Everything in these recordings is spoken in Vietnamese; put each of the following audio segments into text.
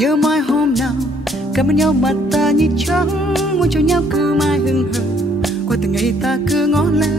nhớ mai hôm nào, cảm ơn nhau mặt ta như trắng, muốn cho nhau cứ mãi hừng hờ. Qua từng ngày ta cứ ngó lơ,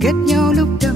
ghét nhau lúc đầu.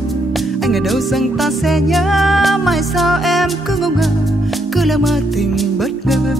Anh ở đâu rằng ta sẽ nhớ mai sao em cứ ngông ngơ, cứ lơ mơ tình bất ngờ.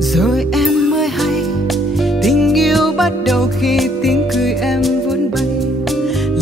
Rồi em mới hay, tình yêu bắt đầu khi tiếng cười em vốn bay.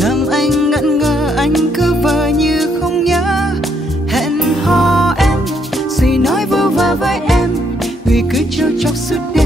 Làm anh ngẩn ngơ, anh cứ người cứ trêu chọc suốt đêm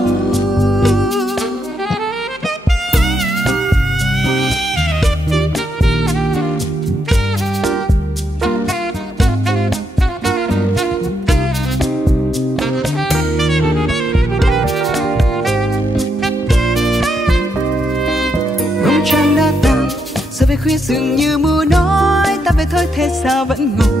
giờ về khuya dường như mưa nói, ta về thôi, thế sao vẫn ngồi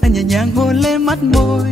anh nhẹ nhàng hôn lên mắt môi,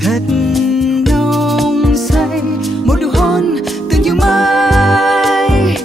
thật nồng say. Một nụ hôn từng như mai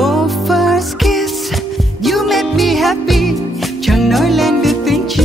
oh first kiss. You make me happy, chẳng nói lên được tiếng chi.